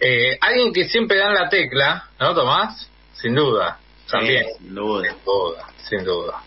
Eh, alguien que siempre da en la tecla, ¿no, Tomás? Sin duda, también. sin duda. Sin duda, sin duda.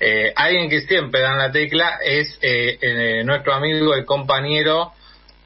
Eh, alguien que siempre da en la tecla es eh, eh, nuestro amigo, el compañero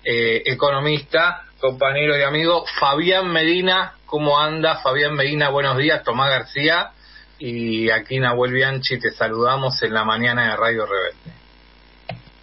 eh, economista, compañero y amigo Fabián Medina. ¿Cómo anda Fabián Medina? Buenos días, Tomás García. Y aquí Nahuel Bianchi, te saludamos en la mañana de Radio Rebelde.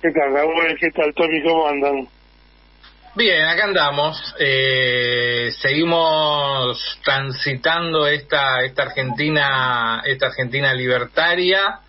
¿Qué tal, Raúl? ¿Qué tal, Tony? ¿Cómo andan? Bien, acá andamos. Eh, seguimos transitando esta esta Argentina esta Argentina libertaria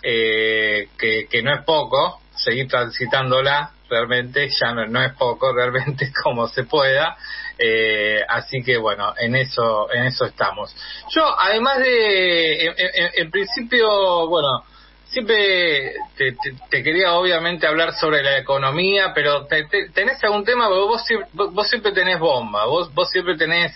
eh, que, que no es poco. Seguir transitándola realmente ya no, es poco realmente como se pueda. Eh, así que bueno, en eso en eso estamos. Yo además de en principio bueno siempre te, te- te quería obviamente hablar sobre la economía, pero te- te- tenés algún tema, vos, vos siempre tenés bomba, vos, vos siempre tenés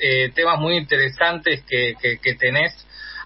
eh, temas muy interesantes que, que, tenés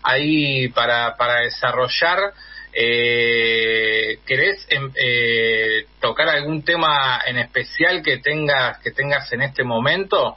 ahí para, para desarrollar. Eh, ¿Querés em, eh, tocar algún tema en especial que tengas que tengas en este momento?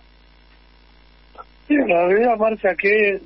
Sí, la realidad marca que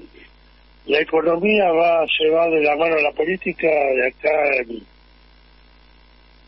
la economía va a llevar de la mano a la política de acá en,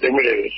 en breve,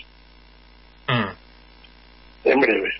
Mm. en breve.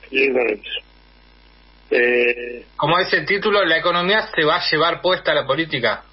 Eh, Como es el título, la economía se va a llevar puesta a la política.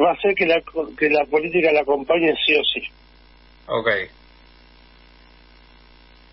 va a ser que la, que la política la acompañe sí o sí. Ok.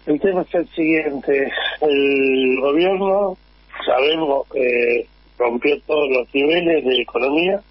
El tema es el siguiente, el gobierno, sabemos, eh, rompió todos los niveles de economía,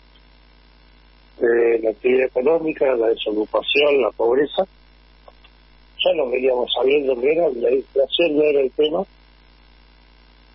de la actividad económica, la desocupación, la pobreza. Ya lo veníamos sabiendo que era, la inflación no era el tema,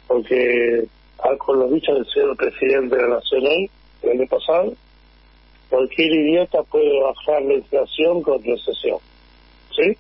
porque ah, con los dichos del señor presidente de la Nacional el año pasado, cualquier idiota puede bajar la inflación con recesión. ¿Sí?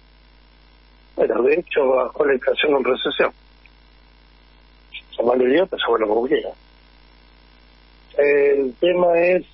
Bueno, de hecho bajó la inflación con recesión. Llamarlo idiota, se bueno como quiera. El tema es,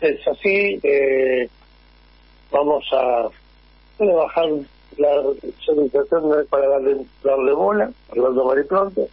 es así, eh, vamos a bajar la es para darle, darle bola, hablando mal y.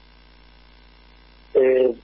Eh,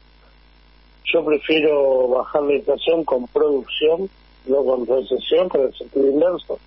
yo prefiero bajar la inflación con producción, no con recesión, con el sentido inverso.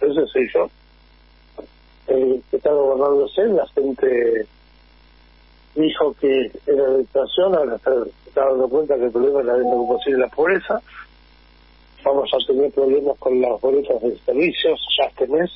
Ese soy yo. El que está gobernándose, la gente dijo que era la inflación, ahora está, está dando cuenta que el problema es la desocupación la pobreza. Vamos a tener problemas con las boletas de servicios ya este mes,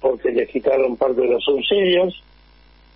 porque le quitaron parte de los subsidios.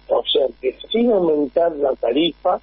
O sea que sin aumentar la tarifa,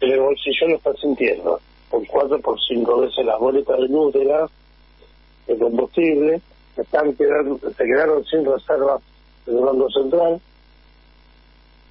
el bolsillo lo está sintiendo. Por cuatro, por cinco veces las boletas de luz, de combustible, están quedando, se quedaron sin reservas del Banco Central.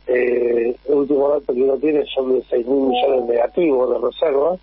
Eh, el último dato que uno tiene son de 6 mil millones negativos de reservas.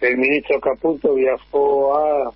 El ministro Caputo viajó a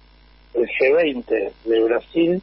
el G20 de Brasil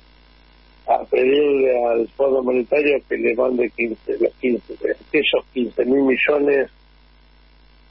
a pedirle al Fondo Monetario que le mande 15, los 15, aquellos 15 mil millones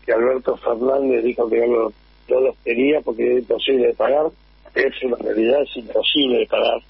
que Alberto Fernández dijo que no, no los quería porque era imposible de pagar. Es una realidad, es imposible de pagar.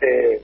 Eh,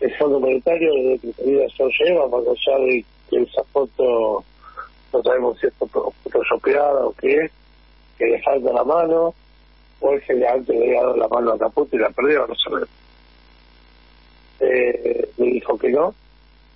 el Fondo Monetario, desde que salida lleva, más allá de que esa foto no sabemos si es photoshopeada o qué que le falta la mano, o es que le antes le había dado la mano a Caputo y la perdió, no sabemos. Eh, me dijo que no.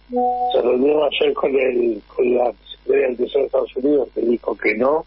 Se reunió ayer con el con la Secretaría del Tesoro de Estados Unidos, que dijo que no.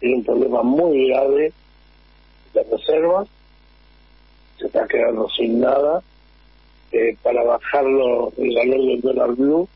Tiene un problema muy grave de reservas. Se está quedando sin nada. Eh, para bajarlo el valor del dólar blue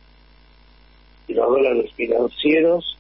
y los dólares financieros,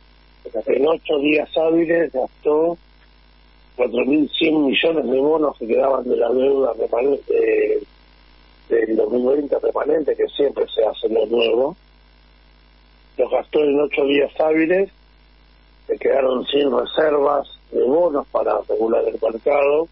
en ocho días hábiles gastó 4.100 millones de bonos que quedaban de la deuda remanente del 2020 remanente, que siempre se hace lo nuevo. Los gastó en ocho días hábiles, se quedaron sin reservas de bonos para regular el mercado.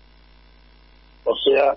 O sea,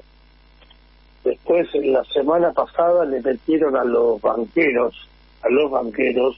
después la semana pasada le metieron a los banqueros, a los banqueros,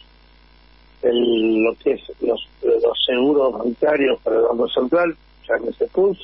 el, lo que es los, los seguros bancarios para el Banco Central, ya que se puso,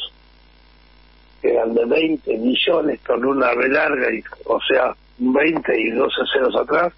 que eran de 20 millones con una B larga, y, o sea, 20 y 12 ceros atrás,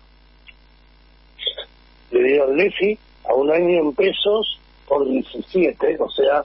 le dieron LEFI a un año en pesos por 17, o sea,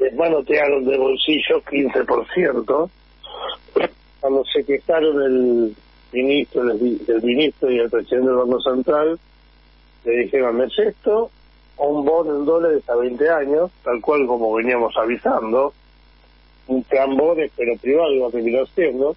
les manotearon de bolsillo 15%. Cuando se quejaron el ministro, el, ministro y el presidente del Banco Central, le dijeron, ¿es esto? un bono en dólares a 20 años, tal cual como veníamos avisando, un plan pero privado iba a terminar siendo.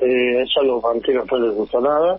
Eh, eso a los banqueros no les gustó nada.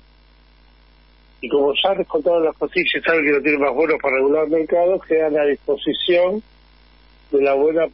Y como ya les contaba las costillas, saben que no tiene más bonos para regular mercados, quedan a disposición de la buena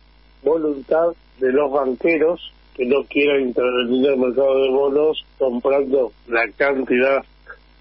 voluntad de los banqueros que no quieran intervenir en el mercado de bonos comprando la cantidad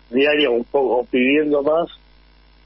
diaria un poco o pidiendo más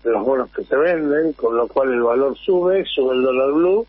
de los bonos que se venden, con lo cual el valor sube, sube el dólar blue,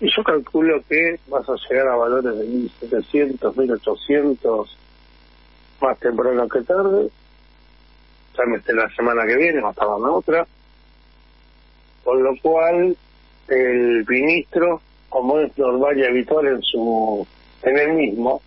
y yo calculo que vas a llegar a valores de 1.700, 1.800 más temprano que tarde, ya la semana que viene, más tarde la otra, con lo cual el ministro, como es normal y habitual en su en el mismo,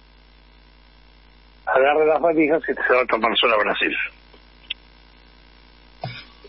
agarra las valijas y se va a tomar solo a Brasil.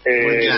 Eh,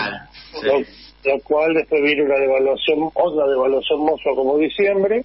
lo, cual después viene una devaluación, otra devaluación monstruo como diciembre.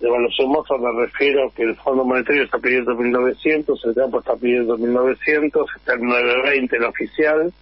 Devaluación monstruo me refiero a que el Fondo Monetario está pidiendo 1.900, el campo está pidiendo 1.900, está en 9.20 el oficial,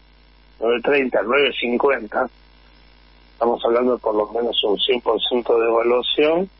9.30, 9.50. Estamos hablando de por lo menos un 100% de devaluación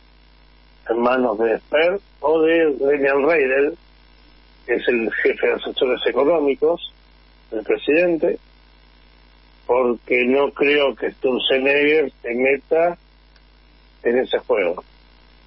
en manos de Esper o de Daniel Reidel, que es el jefe de asesores económicos del presidente, porque no creo que Sturzenegger se meta en ese juego.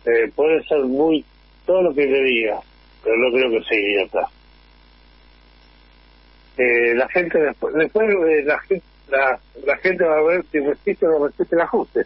Eh, puede ser muy todo lo que le diga, pero no creo que sea idiota. Eh, la gente después, después eh, la, la, la gente va a ver si resiste o no resiste el ajuste.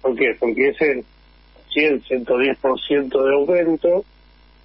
¿Por qué? Porque ese 100, 110% de aumento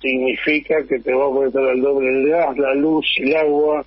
significa que te va a aumentar el doble el gas, la luz el agua,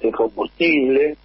el combustible,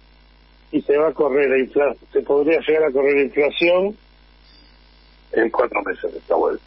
y se va a correr la inflación, se podría llegar a correr la inflación en cuatro meses de esta vuelta.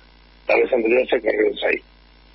La vez anterior se corrió en seis.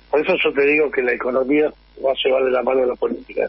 Por eso yo te digo que la economía va a llevar de la mano a la política.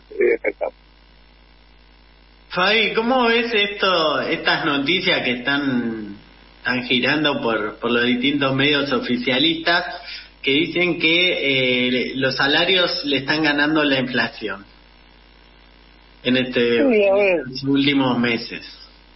Fabi, ¿cómo ves esto, estas noticias que están, están girando por, por los distintos medios oficialistas que dicen que eh, los salarios le están ganando la inflación? en este estos últimos meses.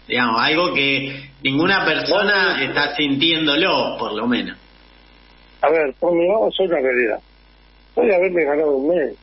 Digamos, algo que ninguna persona está sintiéndolo, por lo menos. A ver, por mi lado, soy una realidad. Puede haberme ganado un mes,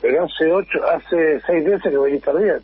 pero hace ocho, hace seis meses que voy a estar bien.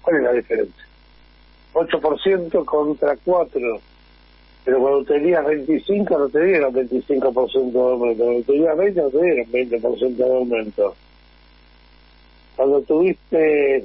¿Cuál es la diferencia? 8% contra 4. Pero cuando tenías 25 no te dieron 25% de aumento. Cuando tenías 20 no te dieron 20% de aumento cuando tuviste,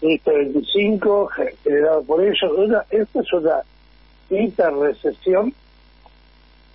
tuviste 25, generado por ellos, una, esto es una hiperrecesión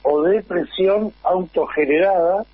o depresión autogenerada,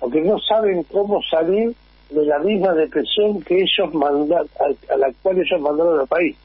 porque no saben cómo salir de la misma depresión que ellos mandan, a, la cual ellos mandaron al país.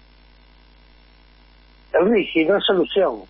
El RIGI no es solución.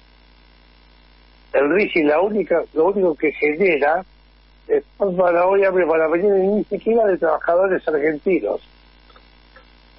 El RIGI la única, lo único que genera para hoy, para venir ni siquiera de trabajadores argentinos,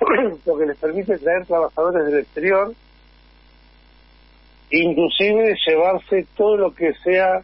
lo que les permite traer trabajadores del exterior, inclusive llevarse todo lo que sea,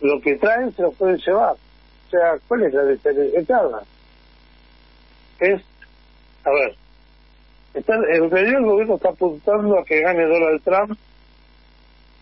lo que traen se lo pueden llevar. O sea, ¿cuál es la desesperada? Es, a ver, está, en realidad el gobierno está apuntando a que gane Donald Trump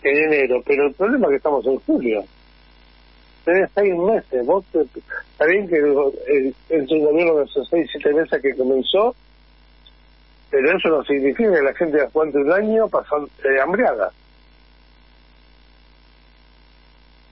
en enero, pero el problema es que estamos en julio tenés seis meses. Vos está bien que el, el, gobierno de esos seis, siete meses que comenzó, pero eso no significa que la gente aguante un año pasando eh, hambriada.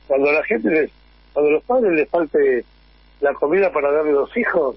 Cuando la gente les, cuando a los padres les falte la comida para darle a los hijos,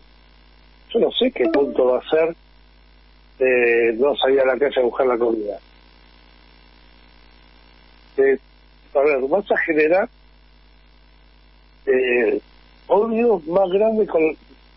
yo no sé qué punto va a ser de no salir a la calle a buscar la comida. Eh, a ver, vas a generar eh, odio más grande con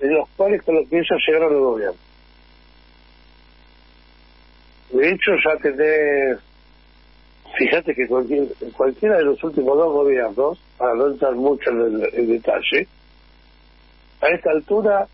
los cuales con los que ellos llegaron al gobierno. De hecho, ya tenés, fíjate que cualquier, cualquiera de los últimos dos gobiernos, para no entrar mucho en el detalle, a esta altura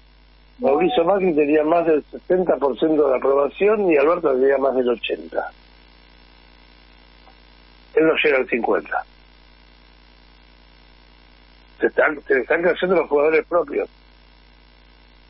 Mauricio Macri tenía más del 70% de aprobación y Alberto tenía más del 80%. Él no llega al 50%. Se están, se están creciendo los jugadores propios.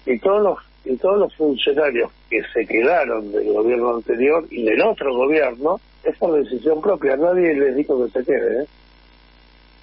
Y todos los y todos los funcionarios que se quedaron del gobierno anterior y del otro gobierno es por decisión propia. Nadie les dijo que se quede, ¿eh?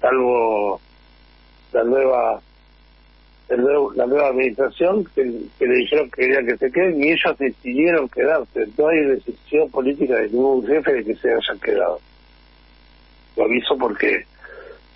salvo la nueva la nueva administración que, le dijeron que querían que se queden y ellos decidieron quedarse. No hay decisión política de ningún jefe de que se hayan quedado. Lo aviso porque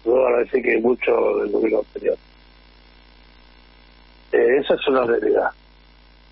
no van que hay mucho del gobierno anterior. Eh, esa es una realidad.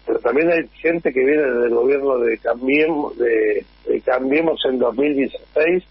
Pero también hay gente que viene del gobierno de Cambiemos, de, de Cambiemos en 2016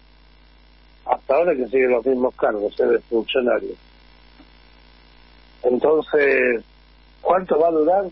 hasta ahora que siguen los mismos cargos, de funcionarios. Entonces, ¿cuánto va a durar?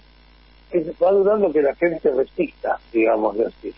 Va a durar lo que la gente resista, digamos así.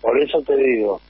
Por eso te digo,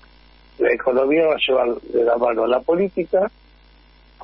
la economía va a llevar de la mano a la política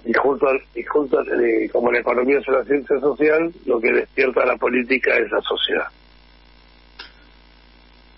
y junto, y junto eh, como la economía es una ciencia social, lo que despierta la política es la sociedad.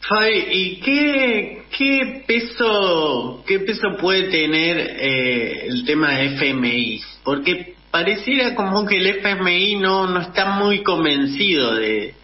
Fabi, ¿y qué, qué peso qué peso puede tener eh, el tema de FMI? Porque pareciera como que el FMI no, no está muy convencido de,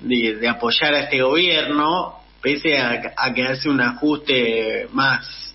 de, apoyar a este gobierno, pese a, a, que hace un ajuste más,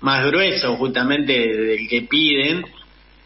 más grueso justamente del que piden,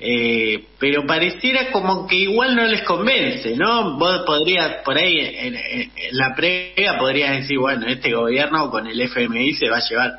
eh, pero pareciera como que igual no les convence, ¿no? Vos podrías, por ahí, en, la previa podrías decir, bueno, este gobierno con el FMI se va a llevar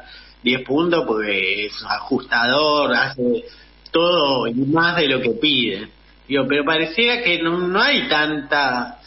10 puntos porque es ajustador, hace todo y más de lo que piden. Digo, pero pareciera que no, hay tanta,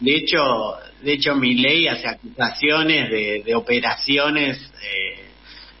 de hecho, de hecho mi ley hace acusaciones de, de operaciones eh,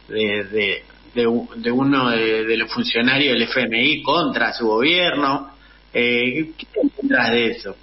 de, de, de, uno de, los funcionarios del FMI contra su gobierno. Eh, ¿Qué detrás de eso?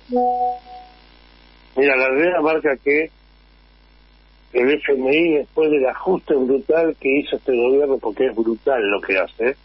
Mira, la realidad marca que el FMI, después del ajuste brutal que hizo este gobierno, porque es brutal lo que hace,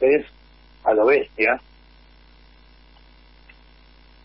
es a la bestia.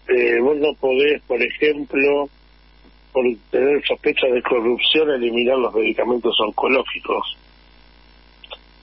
Eh, vos no podés, por ejemplo, por tener sospechas de corrupción, eliminar los medicamentos oncológicos.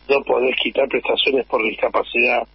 No podés quitar prestaciones por discapacidad.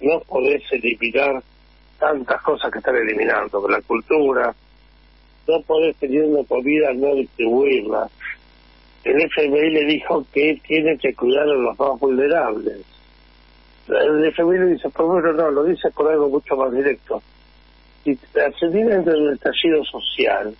No podés eliminar tantas cosas que están eliminando, la cultura. No podés teniendo comida no distribuirla el FMI le dijo que tiene que cuidar a los más vulnerables. El FMI le dice, por bueno, no, lo dice por algo mucho más directo. Si dentro del estallido social,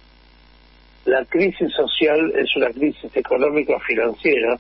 la crisis social es una crisis económica financiera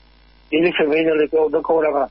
y el FMI no, le no cobra más.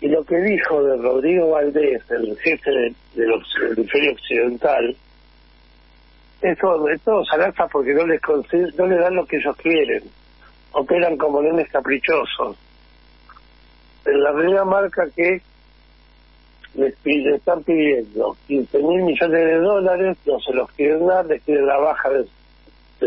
Y lo que dijo de Rodrigo Valdés, el jefe del de, hemisferio occidental, eso, esto salazas porque no les no le dan lo que ellos quieren. Operan como nenes caprichosos. La realidad marca que les, están pidiendo 15 mil millones de dólares, no se los quieren dar, les quieren la baja de,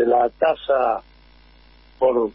la tasa por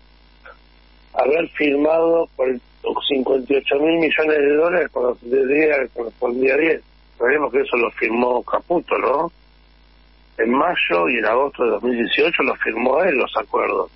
haber firmado por 58 mil millones de dólares cuando día correspondía 10. Sabemos que eso lo firmó Caputo, ¿no? En mayo y en agosto de 2018 los firmó él los acuerdos.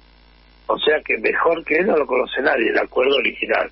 O sea que mejor que él no lo conoce nadie, el acuerdo original.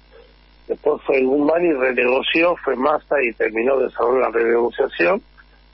Después fue Guzmán y renegoció, fue Massa y terminó de desarrollar la renegociación.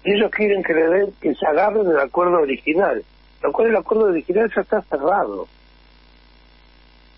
Y ellos quieren que le den, que se agarren del acuerdo original. Lo cual el acuerdo original ya está cerrado.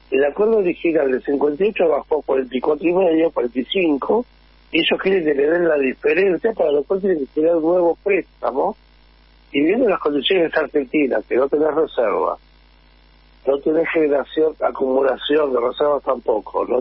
El acuerdo original de 58 bajó a 44 y medio, 45, y ellos quieren que le den la diferencia, para lo cual tienen que crear un nuevo préstamo y viendo las condiciones de Argentina, que no tenés reserva, no tenés generación, acumulación de reservas tampoco, no,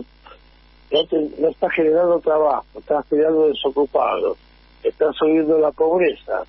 no, te, no está generando trabajo, está generando desocupados, está subiendo la pobreza,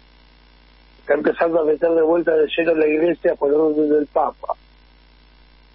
está empezando a meter de vuelta de lleno la iglesia por orden del Papa.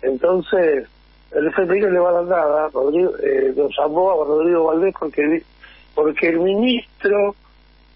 Entonces, el FMI no le va a dar nada, Rodrigo, eh, nos llamó a Rodrigo Valdés porque, porque el ministro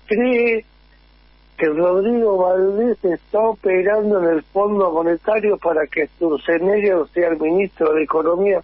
cree que Rodrigo Valdés está operando en el Fondo Monetario para que Sturzenegger sea el ministro de Economía.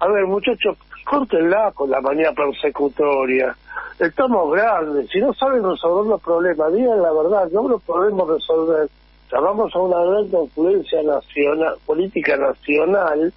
A ver, muchachos, córtenla con la manía persecutoria. Estamos grandes. Si no saben resolver los problemas, digan la verdad, no lo podemos resolver. Llamamos a una gran confluencia nacional, política nacional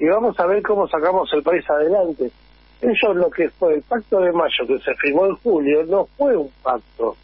y vamos a ver cómo sacamos el país adelante. Eso es lo que fue el pacto de mayo que se firmó en julio, no fue un pacto.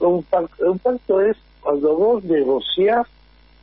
Un pacto, un pacto es cuando vos negociás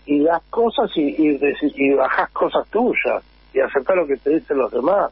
y das cosas y, y, y bajás cosas tuyas y aceptar lo que te dicen los demás.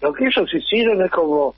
Lo que ellos hicieron es como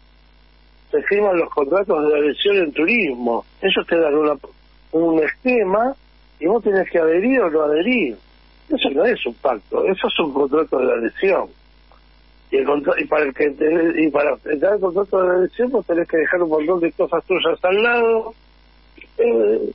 se firman los contratos de adhesión en turismo. Ellos te dan una, un esquema y vos tenés que adherir o no adherir. Eso no es un pacto, eso es un contrato de adhesión. Y, el y para el que y para entrar el contrato de adhesión vos tenés que dejar un montón de cosas tuyas al lado. Eh,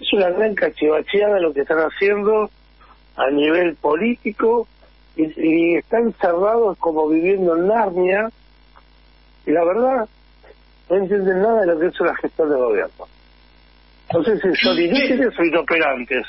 es una gran cachivacheada lo que están haciendo a nivel político y, y están cerrados como viviendo en Narnia y la verdad no entienden nada de lo que es una gestión de gobierno. Si son inútiles o inoperantes.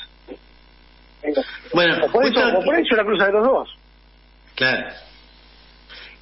Bueno, por eso, por eso la cruza de los dos. Claro.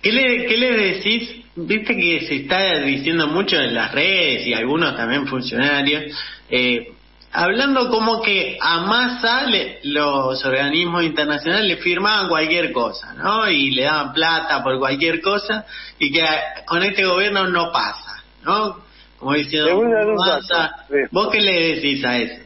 ¿Qué le, ¿Qué le decís? Viste que se está diciendo mucho en las redes y algunos también funcionarios, eh, hablando como que a Massa le, los organismos internacionales le firmaban cualquier cosa, ¿no? Y le daban plata por cualquier cosa y que con este gobierno no pasa, ¿no? Como diciendo, Massa, ¿vos qué le decís a ese?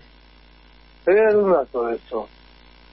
Te voy a dar un dato de eso.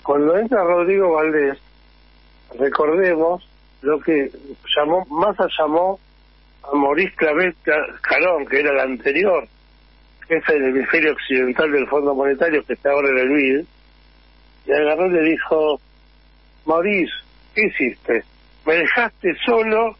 Cuando entra Rodrigo Valdés, recordemos lo que llamó, Massa llamó a Maurice Clavet Calón, que era el anterior jefe del hemisferio occidental del Fondo Monetario, que está ahora en el BID, y agarró y le dijo, Maurice, ¿qué hiciste? Me dejaste solo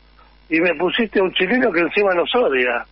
y me pusiste a un chileno que encima nos odia.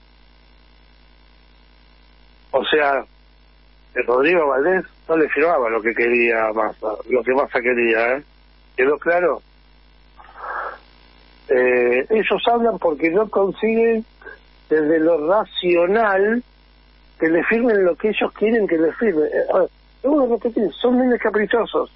O sea, el Rodrigo Valdés no le firmaba lo que quería Massa, lo que Massa quería, ¿eh? ¿Quedó claro? Eh, ellos hablan porque no consiguen desde lo racional que le firmen lo que ellos quieren que le firmen. Eh, a repetir, son niños caprichosos.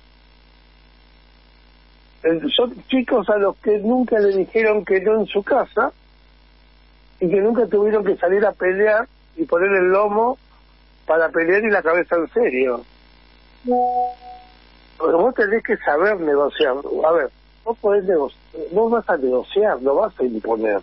Son chicos a los que nunca le dijeron que no en su casa y que nunca tuvieron que salir a pelear y poner el lomo para pelear y la cabeza en serio. Pero vos tenés que saber negociar. A ver, vos podés negociar, vos vas a negociar, no vas a imponer.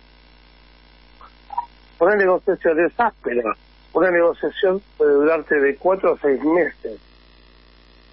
Una negociación es áspera una negociación puede durarte de cuatro a seis meses.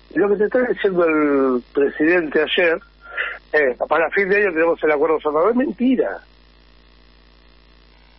Y lo que te está diciendo el presidente ayer, eh, para fin de año tenemos el acuerdo sonoro, es mentira.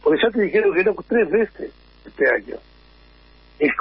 Porque ya te dijeron que no tres veces este año.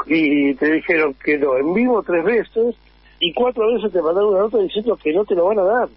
Y, te dijeron que no, en vivo tres veces, y cuatro veces te mandaron una nota diciendo que no te lo van a dar.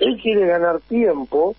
Él quiere ganar tiempo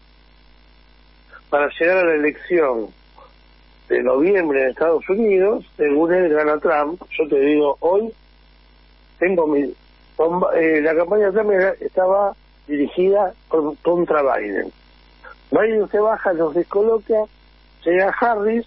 para llegar a la elección de noviembre en Estados Unidos, según él gana Trump, yo te digo, hoy tengo mi... Eh, la campaña de Trump estaba dirigida contra Biden. Biden se baja, los descoloca, llega Harris,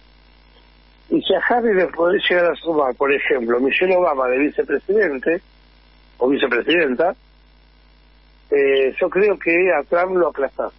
y si a Harris le puede llegar a sumar, por ejemplo, Michelle Obama de vicepresidente, o vicepresidenta, eh, yo creo que a Trump lo aplasta.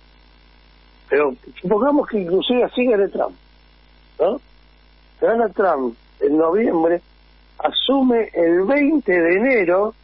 Pero supongamos que inclusive así gane Trump. ¿no? Gana Trump en noviembre, asume el 20 de enero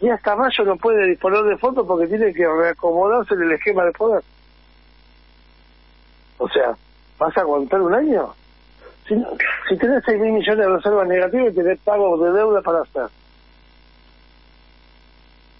y hasta mayo no puede disponer de fondos porque tiene que reacomodarse en el esquema de poder. O sea, ¿vas a aguantar un año? Si, si tenés 6 mil millones de reservas negativas y tenés pagos de deuda para hacer.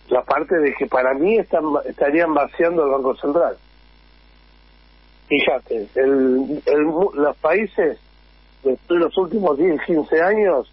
La parte de que para mí están, estarían vaciando el Banco Central. Fíjate, el, el, los países de los últimos 10, 15 años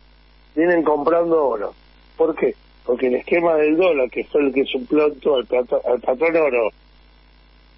vienen comprando oro. ¿Por qué? Porque el esquema del dólar, que fue el que suplantó al, al patrón oro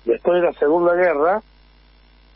después de la Segunda Guerra,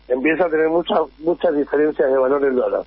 empieza a tener muchas muchas diferencias de valor el dólar.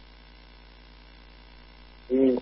Y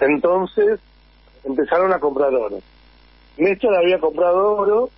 entonces empezaron a comprar oro. Néstor había comprado oro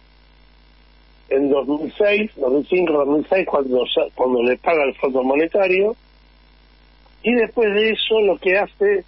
en 2006, 2005, 2006, cuando, cuando le paga el Fondo Monetario, Y después de eso lo que hace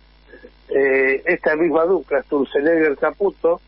eh, esta misma dupla, Sturzenegger Caputo,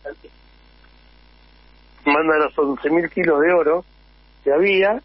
manda los 11.000 kilos de oro que había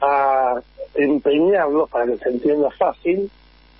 a empeñarlos para que se entienda fácil,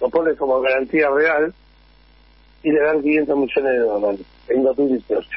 lo pone como garantía real y le dan 500 millones de dólares en 2018.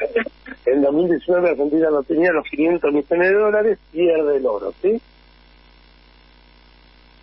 En 2019 Argentina no tenía los 500 millones de dólares, pierde el oro, ¿sí?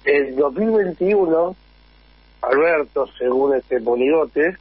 En 2021, Alberto, según este monigote,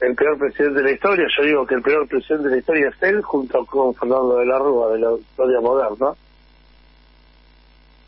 el peor presidente de la historia, yo digo que el peor presidente de la historia es él, junto con Fernando de la Rúa, de la historia moderna,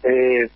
eh,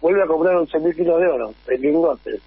vuelve a comprar 11.000 kilos de oro en lingotes.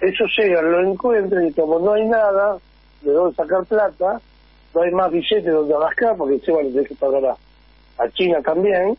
Ellos llegan, lo encuentran y como no hay nada, de dónde sacar plata, no hay más billetes donde rascar, porque se van a que pagar a, China también,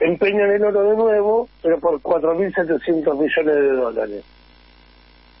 empeñan el oro de nuevo, pero por 4.700 millones de dólares,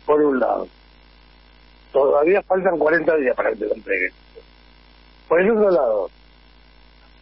por un lado. Todavía faltan 40 días para que te lo entreguen. Por el otro lado,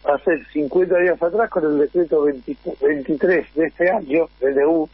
hace 50 días atrás, con el decreto 23 de este año, del EU,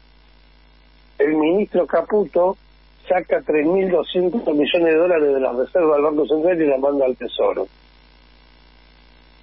el ministro Caputo saca 3.200 millones de dólares de la reserva del Banco Central y la manda al Tesoro.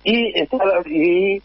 Y, está, y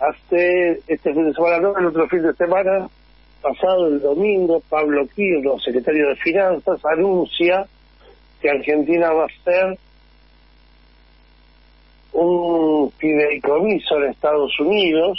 hace este fin de semana, no, el otro fin de semana, pasado el domingo, Pablo Quirno, secretario de Finanzas, anuncia que Argentina va a ser un fideicomiso en Estados Unidos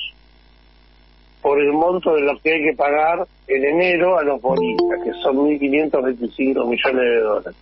por el monto de lo que hay que pagar en enero a los bonistas, que son 1.525 millones de dólares.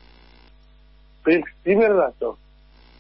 Primer dato,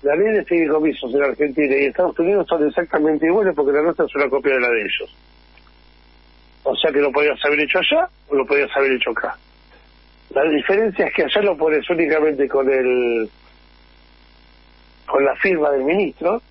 la ley de fideicomisos en Argentina y Estados Unidos son exactamente iguales porque la nuestra es una copia de la de ellos. O sea que lo podías haber hecho allá o lo podías haber hecho acá. La diferencia es que allá lo pones únicamente con el con la firma del ministro,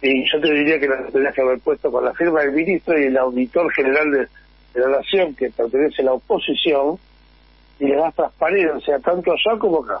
y yo te diría que la tendrías que haber puesto con la firma del ministro y el auditor general de, la nación que pertenece a la oposición, y le das transparencia tanto allá como acá.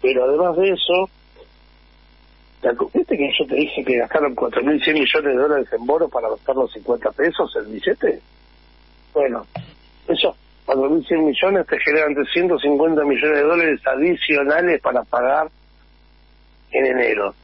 Pero además de eso, ¿viste que yo te dije que gastaron 4.100 millones de dólares en bonos para gastar los 50 pesos el billete? Bueno, eso 4.100 millones te generan 350 millones de dólares adicionales para pagar en enero.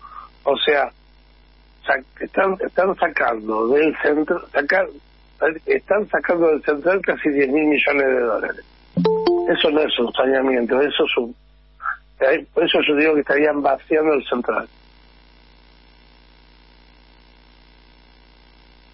O sea, están, están sacando del centro, están sacando del central casi 10.000 millones de dólares. Eso no es un saneamiento, eso es un... Por eso yo digo que estarían vaciando el central.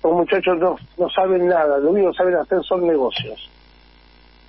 Los muchachos no, no saben nada, lo único que saben hacer son negocios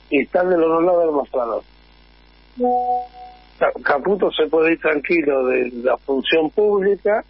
y están del otro lado del mostrador. Caputo se puede ir tranquilo de la función pública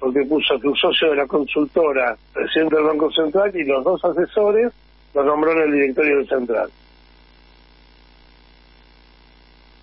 porque puso que un socio de la consultora, presidente del Banco Central y los dos asesores lo nombró en el directorio del Central.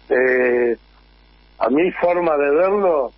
Eh, a mi forma de verlo,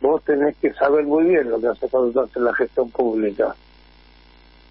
vos tenés que saber muy bien lo que hace cuando estás en la gestión pública.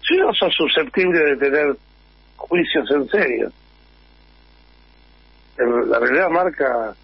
Si no sos susceptible de tener juicios en serio. La realidad marca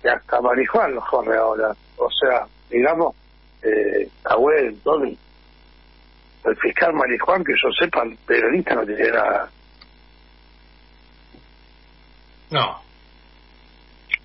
que hasta Marijuán lo corre ahora. O sea, digamos, eh, Abuel, Tony, el fiscal Marijuán, que yo sepa, el periodista no tiene nada. No.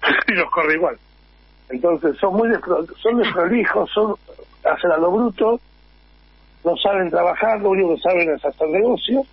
y los corre igual. Entonces son muy son desprolijos, son hacen a lo bruto, no saben trabajar, lo único que saben es hacer negocios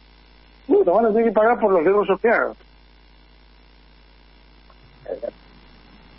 bueno, van a tener que pagar por los negocios que hagan.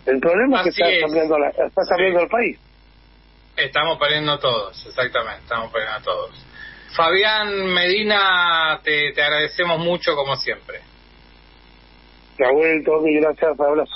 El problema es que está cambiando, la, está cambiando el país. Estamos perdiendo todos, exactamente, estamos perdiendo a todos. Fabián Medina, te, te agradecemos mucho como siempre. Raúl, Tommy, gracias, abrazo.